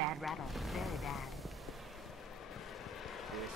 Bad rattle. Very bad. This.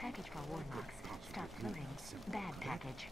Package for Warlocks. Stop floating. Bad package.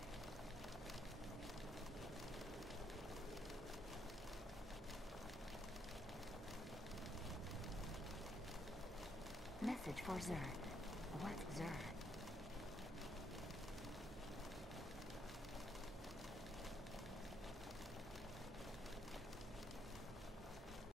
Message for Zer. What's Zer?